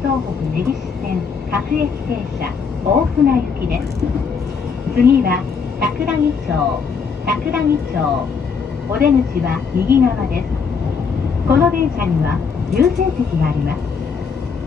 東北根岸線各駅停車大船行きです。次は桜木町桜木町お出口は右側です。この電車には優先席があります。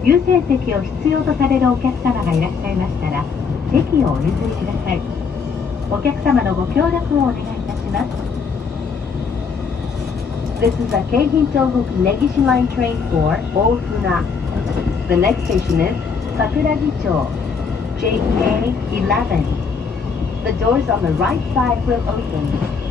優先席を必要とされるお客様がいらっしゃいましたら席をお譲りください。お客様のご協力をお願いいたします。This is a Keihin Tohoku Negishi Line train for 大船 The next station is Sakuragicho, JK11. The doors on the right side will open.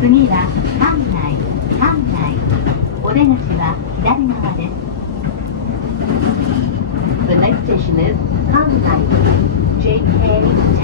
次は館内館内お出口は左側です The next station is 館内 JK10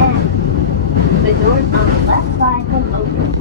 The doors on the left side will open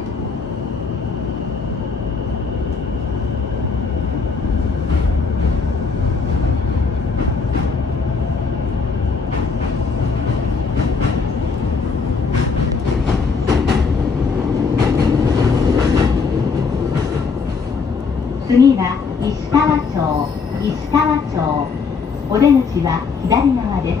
左側です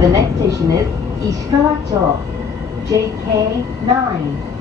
The next station is 石川町 JK9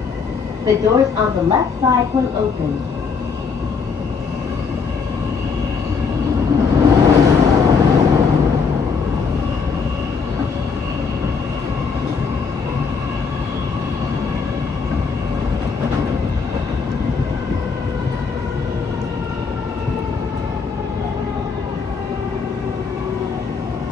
The doors on the left side will open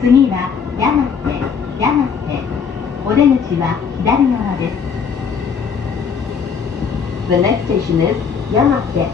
次は山手山手お出口は左側です The next station is Yamate,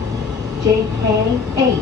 JK8.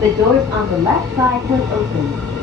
The doors on the left side will open.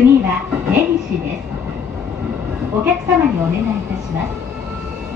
次は根岸です。お客様にお願いいたします。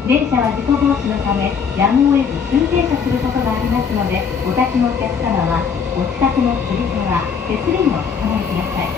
電車は事故防止のためやむを得ず急停車することがありますのでお立ちのお客様はお近くの釣り川手すりにお捕まえください。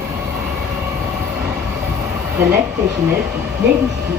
The next station is Negishi,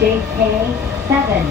JK7.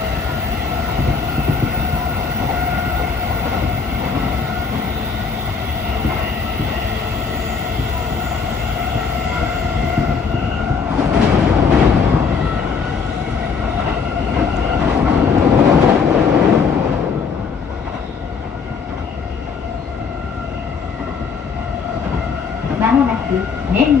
まもなく根岸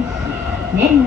根岸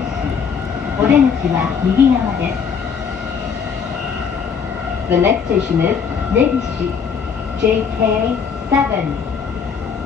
お出口は右側です The next station is Negishi, JK7.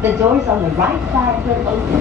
The doors on the right side will open.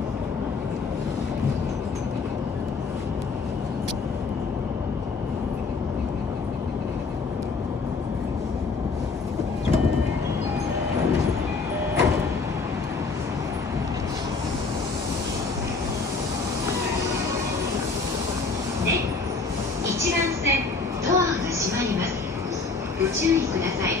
注意ください。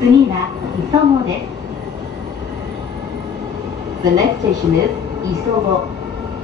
次は磯子です The next station is 磯子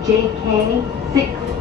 JK6.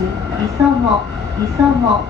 次磯子磯子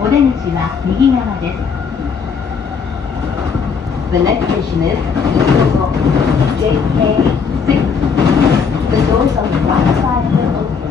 お出口は右側です The next station is Isogo JK6. The doors on the right side will open.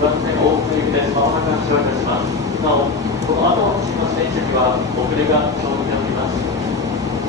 番線大船行きです。まもなく発車いたします。なお、この後の新の電車には遅れが生じております。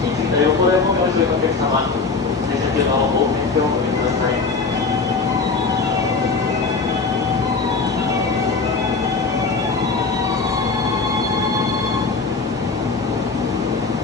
引き継ぎた横でもご乗車の先生、の大船手をおかけください。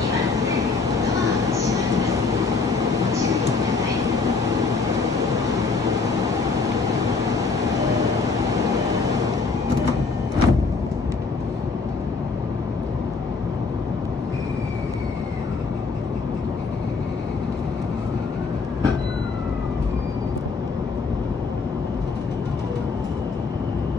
2番線ドアが閉まります。ご注意ください。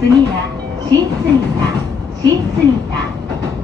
次は新杉田新杉田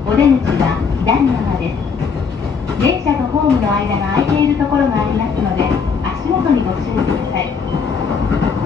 お出口は左側です電車とホームの間が空いているところがありますので足元にご注意ください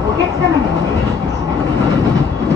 お客様にお願いいたします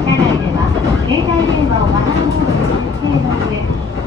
車内では携帯電話をマナーモードで設定の上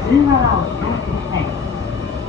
通話はお控えください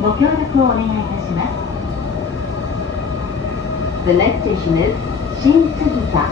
ご協力をお願いいたします The next station is Shinsugita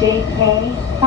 JK5.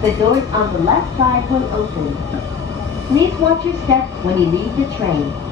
The doors on the left side will open. Please watch your step when you leave the train.